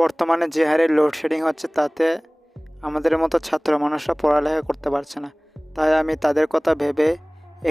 বর্তমানে যে হারে লোডশেডিং হচ্ছে, তাতে আমাদের মতো ছাত্র মানুষরা পড়ালেখা করতে পারছে না। তাই আমি তাদের কথা ভেবে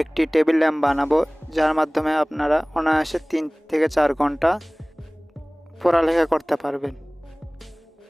একটি টেবিল ল্যাম্প বানাবো, যার মাধ্যমে আপনারা অনায়াসে তিন থেকে চার ঘণ্টা পড়ালেখা করতে পারবেন।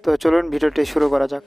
তো চলুন ভিডিওটি শুরু করা যাক।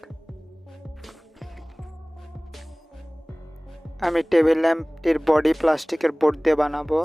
আমি টেবিল ল্যাম্পটির বডি প্লাস্টিকের বোর্ড দিয়ে বানাবো,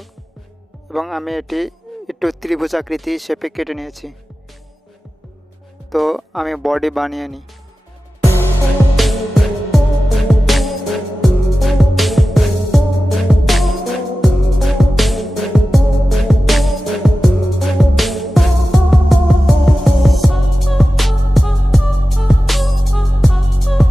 এবং আমি এটি একটু ত্রিভুজাকৃতি শেপে কেটে নিয়েছি। তো আমি বডি বানিয়ে নিই।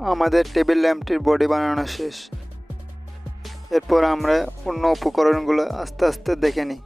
আমাদের টেবিল ল্যাম্পটির বডি বানানো শেষ। এরপর আমরা অন্য উপকরণগুলো আস্তে আস্তে দেখে নিই।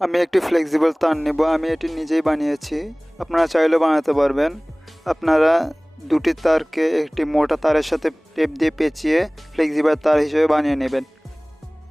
আমি একটি ফ্লেক্সিবল তার নেব, আমি এটি নিজেই বানিয়েছি। আপনারা চাইলেও বানাতে পারবেন। আপনারা দুটি তারকে একটি মোটা তারের সাথে টেপ দিয়ে পেঁচিয়ে ফ্লেক্সিবল তার হিসেবে বানিয়ে নেবেন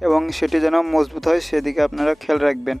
এবং সেটি যেন মজবুত হয়, সেদিকে আপনারা খেয়াল রাখবেন।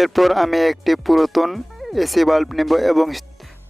এরপর আমি একটি পুরাতন এসি বাল্ব নেব এবং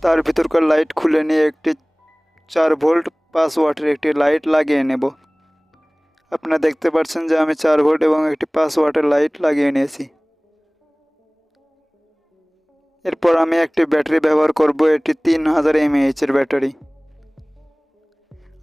তার ভিতরকার লাইট খুলে নিয়ে একটি চার ভোল্ট পাঁচ ওয়াটের একটি লাইট লাগিয়ে নেব। আপনারা দেখতে পাচ্ছেন যে আমি চার ভোল্ট এবং একটি পাঁচ ওয়াটের লাইট লাগিয়ে নিয়েছি। এরপর আমি একটি ব্যাটারি ব্যবহার করব, এটি তিন হাজার এমএএইচের ব্যাটারি।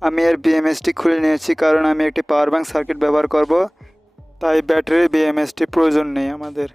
আমি এর বিএমএসটি খুলে নিয়েছি কারণ আমি একটি পাওয়ার ব্যাংক সার্কিট ব্যবহার করব, তাই ব্যাটারির বিএমএসটি প্রয়োজন নেই আমাদের।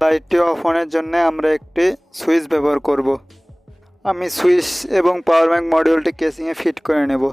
লাইটটি অফ অনের জন্য আমরা একটি সুইচ ব্যবহার করব। আমি সুইচ এবং পাওয়ার ব্যাঙ্ক মডিউলটি কেসিংয়ে ফিট করে নেব।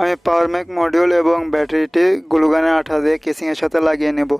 আমি পাওয়ার ম্যাক মডিউল এবং ব্যাটারিটি গ্লুগানের আঠা দিয়ে কেসিংয়ের সাথে লাগিয়ে নেব।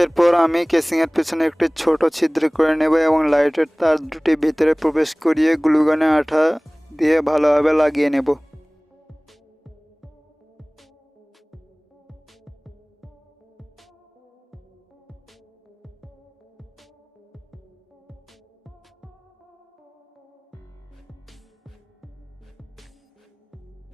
এরপর আমি কেসিংয়ের পেছনে একটি ছোট ছিদ্র করে নেব এবং লাইটের তার দুটি ভিতরে প্রবেশ করিয়ে গ্লুগানের আঠা দিয়ে ভালোভাবে লাগিয়ে নেব।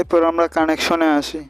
এরপর আমরা কানেকশনে আসি।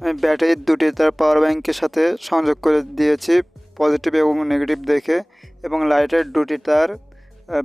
আমি ব্যাটারির দুটি তার পাওয়ার ব্যাংকের সাথে সংযোগ করে দিয়েছি পজিটিভ এবং নেগেটিভ দেখে, এবং লাইটের দুটি তার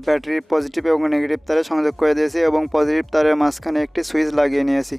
ব্যাটারির পজিটিভ এবং নেগেটিভ তারে সংযোগ করে দিয়েছি এবং পজিটিভ তারের মাঝখানে একটি সুইচ লাগিয়ে নিয়েছি।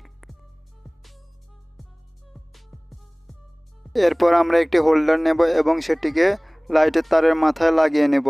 এরপর আমরা একটি হোল্ডার নেব এবং সেটিকে লাইটের তারের মাথায় লাগিয়ে নেব।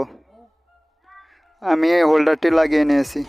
আমি এই হোল্ডারটি লাগিয়ে নিয়েছি।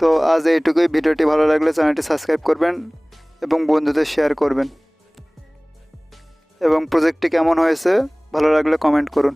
তো আজ এইটুকুই। ভিডিওটি ভালো লাগলে চ্যানেলটি সাবস্ক্রাইব করবেন এবং বন্ধুদের শেয়ার করবেন। এবং প্রজেক্টটি কেমন হয়েছে, ভালো লাগলে কমেন্ট করুন।